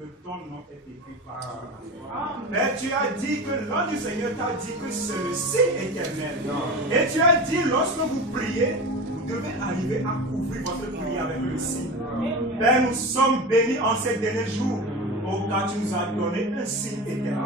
que ton nom est écrit partout. Mais tu as dit que l'ange du Seigneur t'a dit que c'est le signe éternel. Et tu as dit, lorsque vous priez, vous devez arriver à couvrir votre prière avec le signe. Père, nous sommes bénis en ces derniers jours. Oh, car tu nous as donné un signe éternel.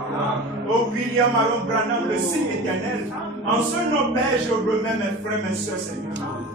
Oh, William Aaron Branham, le signe éternel. En ce nom, Père, je remets mes frères, mes soeurs, Seigneur.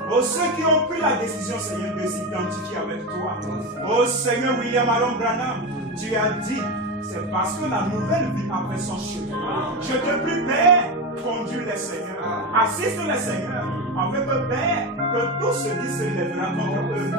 Oh, ceux qui ont pris la décision, Seigneur, de s'identifier avec toi. Oh, Seigneur William Aaron Branham, tu as dit, c'est parce que la nouvelle vie après son chemin. Je te prie, Père, conduis les Seigneurs. Assiste les Seigneurs. Avec le Père, que tout ce qui se lèvera contre eux,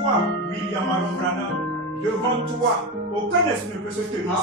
toi, William Aaron Branham, devant toi, aucun esprit ne peut se tenir.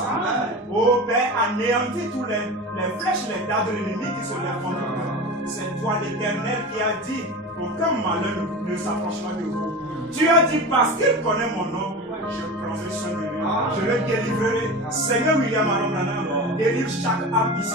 Oh Père, anéantis tous les, les flèches, les dards de l'ennemi qui se lèvent contre eux. C'est toi l'éternel qui a dit aucun malheur ne, s'approchera de vous. Tu as dit parce qu'il connaît mon nom, je de le délivrerai. Seigneur William Aronana, délivre chaque âme ici.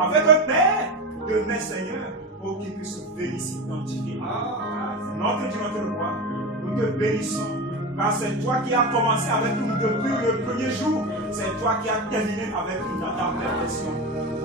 Avec un Père, demain Seigneur, pour qu'il puisse venir s'identifier. Notre Dieu, notre roi, nous te bénissons. Car c'est toi qui as commencé avec nous depuis le premier jour. C'est toi qui as terminé avec nous dans ta perfection.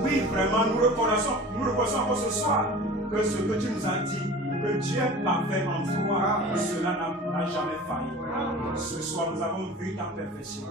Oui, vraiment, nous reconnaissons, nous reconnaissons ce soir que ce que tu nous as dit, que Dieu l'a fait en toi, cela n'a jamais failli. Ce soir, nous avons vu ta perfection.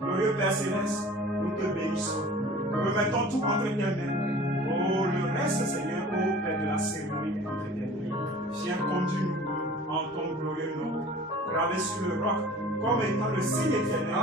Glorieux Père Céleste, nous te bénissons. Nous remettons tout entre tes mains. Oh, le reste, Seigneur, au Père de la cérémonie entre tes mains. Viens conduire-nous en ton glorieux nom, gravé sur le roc, comme étant le signe éternel.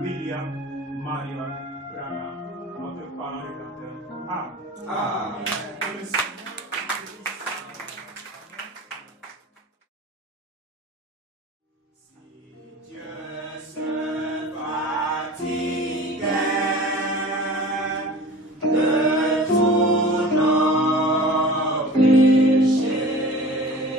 William, Maria, Brana, notre parent et Amen. Amen.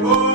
Whoa.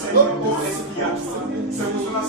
Senhor, por esse piatto, Senhor usa una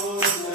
Senhor.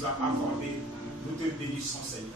Nous as accordée. Nous te bénissons, Seigneur.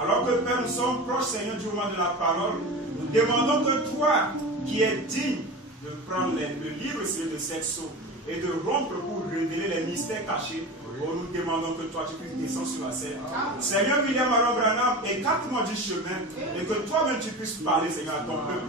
Alors que Père, nous sommes proches, Seigneur, du moment de la parole, nous demandons que toi, qui es digne de prendre le livre de cette sceau et de rompre pour révéler les mystères cachés, Oh, nous demandons que toi tu puisses descendre sur la scène. Seigneur William Aaron Branham, écarte-moi du chemin et que toi-même tu puisses parler, Seigneur, à ton peuple.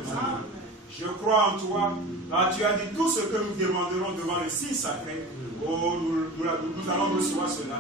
Je crois en toi. Là, tu as dit tout ce que nous demanderons devant le signe sacré. Oh, nous, nous, allons recevoir cela.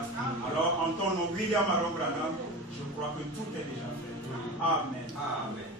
Alors, en ton nom, William Aaron Branham, je crois que tout est déjà fait. Amen. Amen.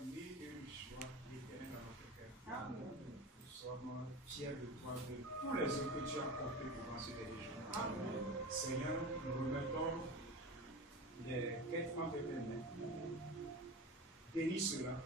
Nous sommes fiers de toi, de tous les œuvres que tu as portés devant ce dernier jour. Seigneur, nous remettons les quatre femmes de tes mains. Bénis cela.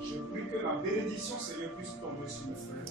Je prie que la bénédiction, Seigneur, puisse tomber sur mes frères.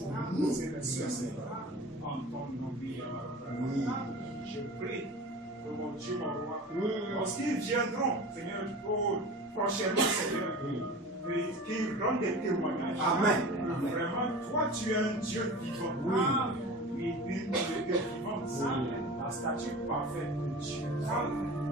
C'est mes soeurs, Seigneur. En ton nom, Je prie que mon Dieu, mon roi, lorsqu'ils viendront, Seigneur, oh, prochainement, Seigneur, qu'ils rendent des témoignages. Amen. Vraiment, toi, tu es un Dieu vivant. Oui. une Dieu vivante. La statue parfaite de Dieu.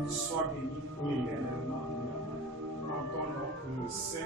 Sois béni éternellement. En ton nom, le Saint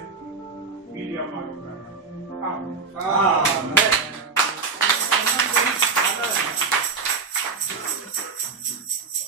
William Amen. Amen. Nous allons